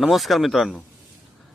नमस्कार मित्रांनो.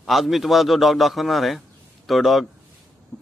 आज मी तुम्हाला जो डॉग दाखवणार आहे तो डॉग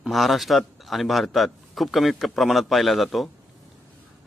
महाराष्ट्रात आणि भारतात खूप कमी प्रमाणात पाहिला जातो.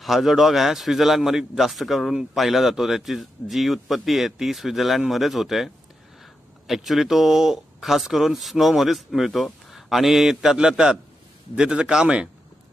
हा जो डॉग आहे स्वित्झर्लंडमध्ये जास्त करून पाहिला जातो. त्याची जी उत्पत्ती आहे ती स्वित्झर्लंडमध्येच होते. ॲक्च्युली तो खास करून स्नोमध्येच मिळतो. आणि त्यातल्या त्यात जे त्याचं काम आहे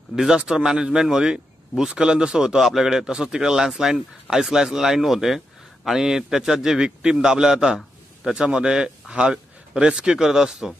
डिझास्टर मॅनेजमेंटमध्ये भूस्खलन जसं होतं आपल्याकडे तसंच तिकडे लँडस्लाईन आईस लँडस्लाईन होते. आणि त्याच्यात जे विक्टीम दाबल्या जातात त्याच्यामध्ये हा रेस्क्यू करत असतो.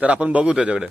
तर आपण बघू त्याच्याकडे.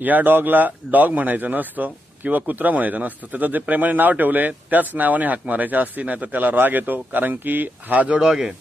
या डॉगला डॉग म्हणायचं नसतं. किंवा कुत्रा म्हणायचं नसतं त्याचं जे प्रेमाने नाव ठेवलंय त्याच नावाने हाक मारायची असती नाही तर त्याला राग येतो. कारण की हा जो डॉग आहे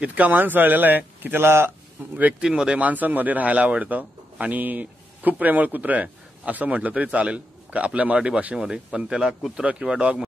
इतका माणसाळलेला आहे की त्याला व्यक्तींमध्ये माणसांमध्ये राहायला आवडतं आणि खूप प्रेमळ कुत्रं आहे. असं म्हटलं तरी चालेल का आपल्या मराठी भाषेमध्ये पण त्याला कुत्रं किंवा डॉग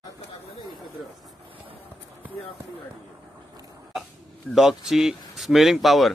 डॉगची स्मेलिंग पॉवर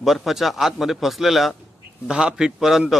बर्फाच्या आतमध्ये फसलेल्या दहा फीटपर्यंत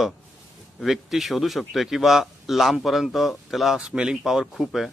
व्यक्ती शोधू शकतोय किंवा लांबपर्यंत त्याला स्मेलिंग पॉवर खूप आहे.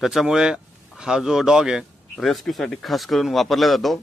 त्याच्यामुळे हा जो डॉग आहे रेस्क्यूसाठी खास करून वापरला जातो.